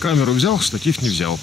Камеру взял, штатив не взял.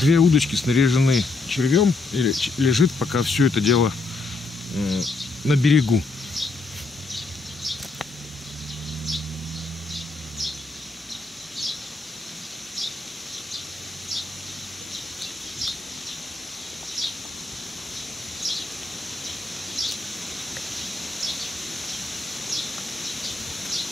Две удочки снаряжены червем ч- лежит пока все это дело на берегу.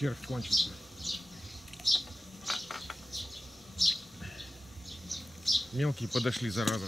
Червь кончился. Мелкие подошли, зараза.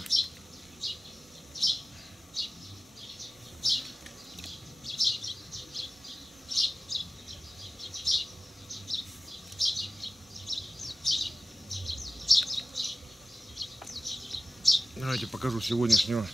Давайте покажу сегодняшнего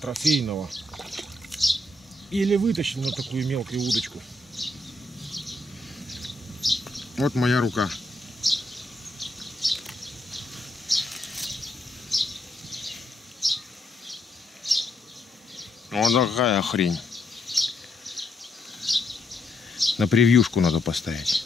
трофейного. Или вытащил на такую мелкую удочку. Вот моя рука. Вот такая хрень. На превьюшку надо поставить.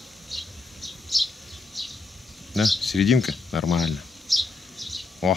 Да, серединка нормально. О.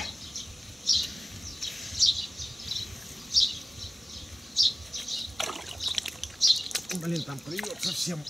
Блин, там клюет совсем.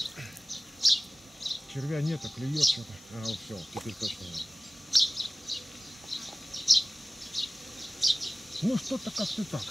Червя нет, а клюет что-то. А, вот все, теперь точно нет. Ну что-то как-то так.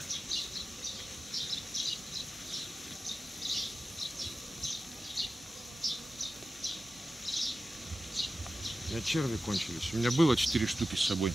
У меня черви кончились. У меня было 4 штуки с собой.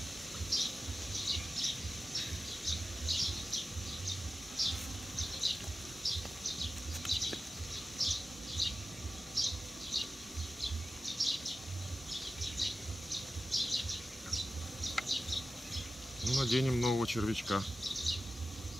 Наденем нового червячка,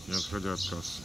не отходя от кассы.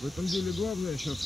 В этом деле главное сейчас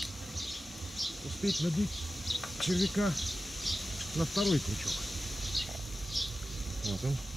успеть набить червяка на второй крючок. Вот он.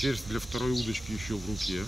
Червь для второй удочки еще в руке.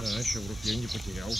Да, еще в руке не потерял.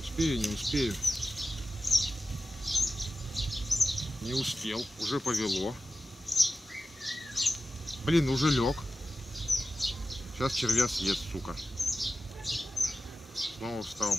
Успею, не успею. Не успел, уже повело. Блин, уже лег. Сейчас червя съест, сука. Снова встал.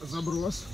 Заброс.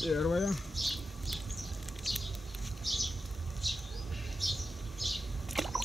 Первая.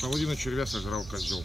Половину червя сожрал козел.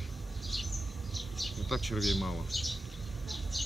Но так червей мало.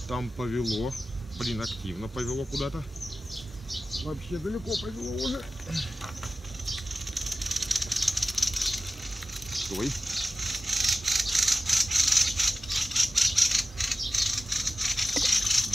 Там повело. Блин, активно повело куда-то вообще далеко прыгнула уже. Стой.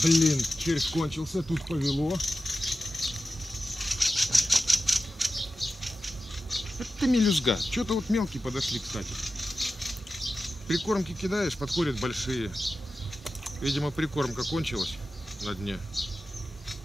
Блин, червь кончился, тут повело. Это мелюзга. Что-то вот мелкие подошли, кстати. Прикормки кидаешь, подходят большие. Видимо, прикормка кончилась на дне.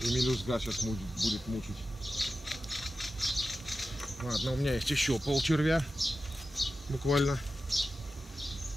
И мелюзга сейчас будет мучить. Ладно, у меня есть еще пол червя. Буквально.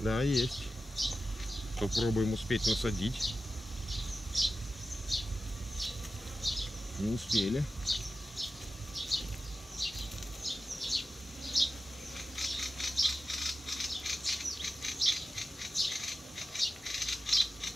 Да, есть. Попробуем успеть насадить. Не успели.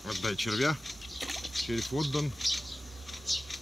Отдай червя. Червь отдан.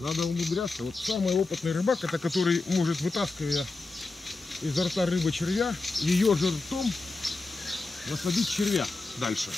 Надо умудряться. Вот самый опытный рыбак, это который может, вытаскивая изо рта рыбы червя, ее же ртом насадить червя дальше.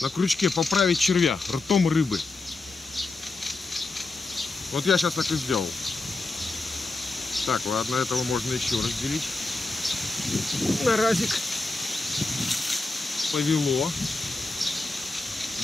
На крючке поправить червя ртом рыбы. Вот я сейчас так и сделал. Так, ладно, этого можно еще разделить. На разик. Повело.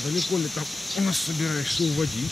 Далеко ли там у нас собираешься уводить?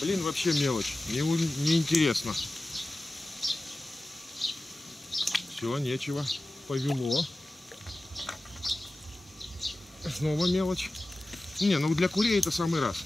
Блин, вообще мелочь. Не, не интересно. Все, нечего. Повело. Снова мелочь. Не, ну для курей это самый раз.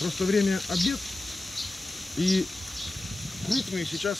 Просто время обед. И крупные сейчас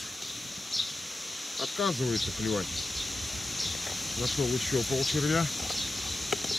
отказываются клевать. Нашел еще пол.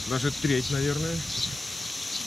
Даже треть, наверное.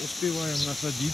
Успеваем насадить.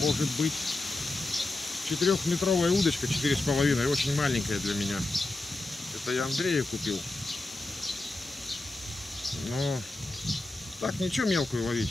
Может быть. Четырехметровая удочка, четыре с половиной, очень маленькая для меня. Это я Андрея купил. Но так ничего мелкую ловить.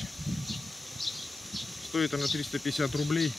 Стоит она 350 рублей.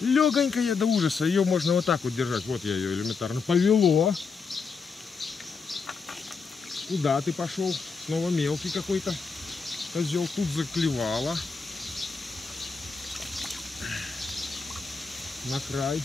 Легонькая до ужаса. Ее можно вот так вот держать. Вот я ее элементарно повело. Куда ты пошел? Снова мелкий какой-то. Козел тут заклевала. На край.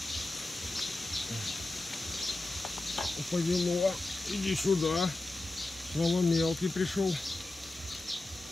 Повело. Иди сюда. Снова мелкий пришел.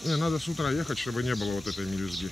Не, надо с утра ехать, чтобы не было вот этой мелюзги.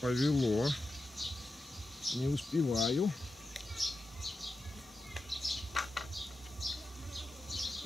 Повело. Не успеваю.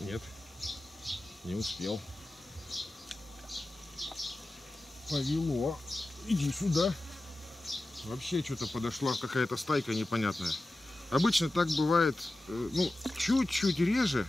Нет, не успел. Повело. Иди сюда. Вообще что-то подошла какая-то стайка непонятная. Обычно так бывает, э, ну, чуть-чуть реже,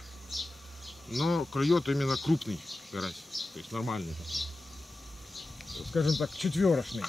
но клюет именно крупный карась, то есть нормальный. Скажем так, четверочный.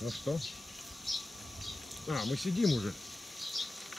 Ну что? А, мы сидим уже.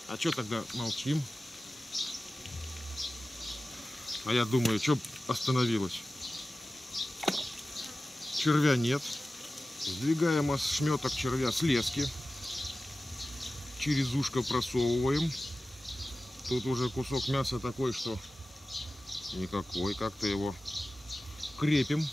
А что тогда молчим? А я думаю, что остановилось? Червя нет. Сдвигаем ошметок червя с лески через ушко просовываем. Тут уже кусок мяса такой, что никакой. Как-то его крепим.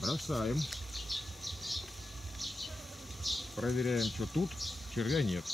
Бросаем. Проверяем, что тут. Червя нет.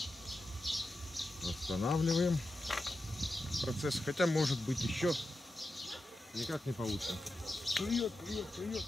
Останавливаем процесс. Хотя, может быть, еще никак не получится. Клюет, клюет, клюет.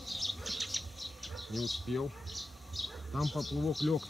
Не успел. Там поплавок лег.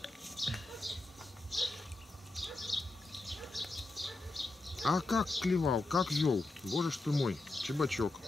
А как клевал, как вел? Боже ж ты мой, чебачок.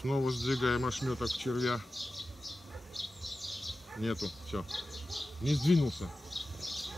Снова сдвигаем ошметок червя. Нету, все. Не сдвинулся.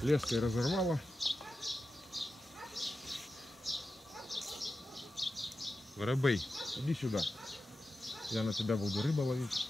Леской разорвало. Воробей, иди сюда. Я на тебя буду рыбу ловить.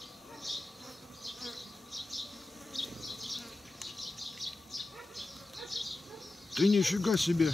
Ты нифига себе.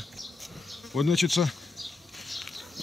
Вот, значит,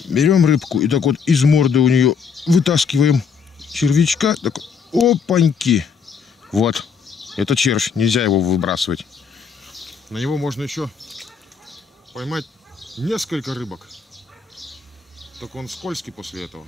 Берем рыбку и так вот из морды у нее вытаскиваем червячка. Так, опаньки. Вот. Это червь. Нельзя его выбрасывать. На него можно еще поймать несколько рыбок. Только он скользкий после этого.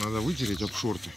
Надо вытереть об шорты.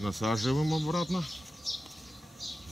Насаживаем обратно.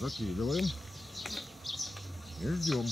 Закидываем. И ждем.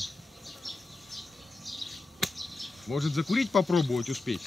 Может закурить попробовать успеть?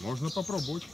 Можно попробовать.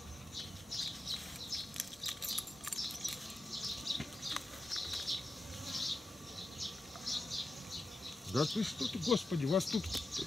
Да ты что ты, господи, вас тут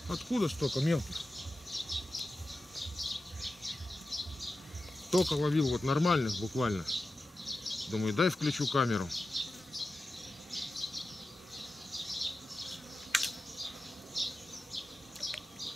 откуда столько мелких? Только ловил вот нормальных буквально. Думаю, дай включу камеру.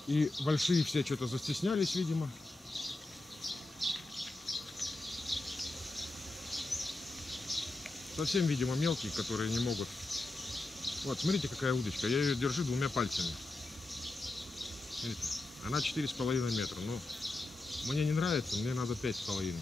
И большие все что-то застеснялись, видимо. Совсем, видимо, мелкие, которые не могут. Вот, смотрите, какая удочка. Я ее держу двумя пальцами. Смотрите, она четыре с половиной метра. Но мне не нравится, мне надо пять с половиной.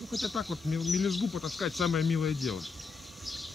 Ну, хотя так вот мелюзгу потаскать самое милое дело.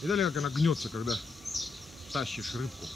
И далее как она гнется, когда тащишь рыбку.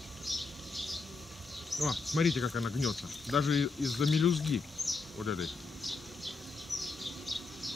О, смотрите, как она гнется. Даже из-за мелюзги вот этой.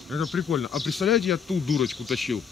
Это прикольно. А представляете, я ту дурочку тащил.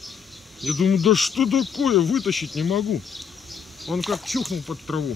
Я думаю, да что такое, вытащить не могу. Он как чухнул под траву.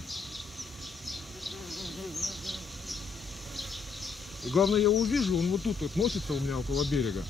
И главное, я его увижу, он вот тут вот носится у меня около берега.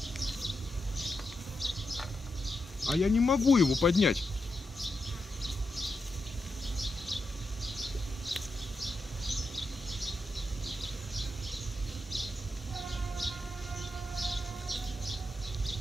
А я не могу его поднять.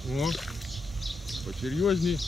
О, посерьезней.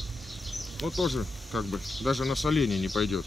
Но тоже, как бы, даже на соление не пойдет.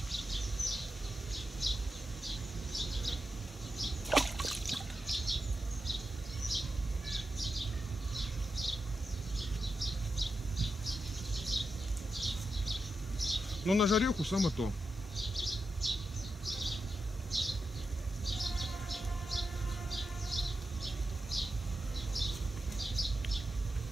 Но на жареху само то.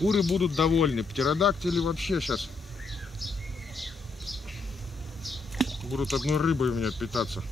Куры будут довольны. Птеродактили вообще сейчас будут одной рыбой у меня питаться.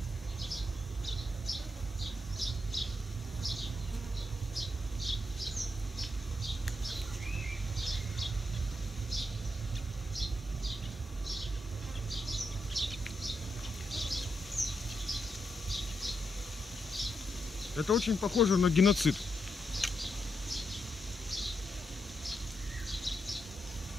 Это очень похоже на геноцид.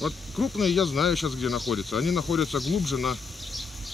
Вот крупные я знаю сейчас, где находятся. Они находятся глубже на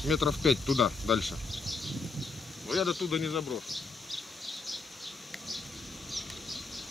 метров пять туда, дальше. Но я до туда не заброшу.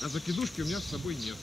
А закидушки у меня с собой нет.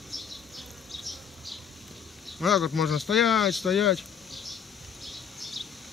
Вот так вот можно стоять, стоять.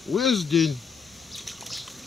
Весь день.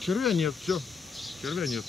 Червя нет, все. Червя нет.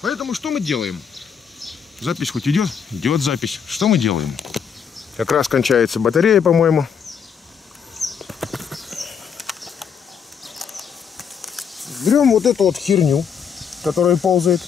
Поэтому что мы делаем? Запись хоть идет? Идет запись. Что мы делаем? Как раз кончается батарея, по-моему. Берем вот эту вот херню, которая ползает.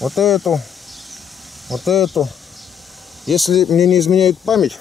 Вот эту. Вот эту. Если мне не изменяет память,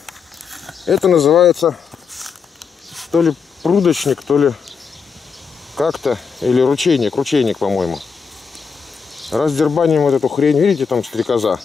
это называется то ли прудочник, то ли как-то. Или ручейник. Ручейник, по-моему. Раздербаним вот эту хрень. Видите, там стрекоза.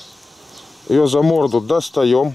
Ее за морду достаем.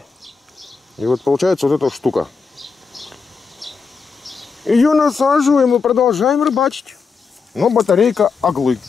И вот получается вот эта штука. Ее насаживаем и продолжаем рыбачить. Но батарейка оглы.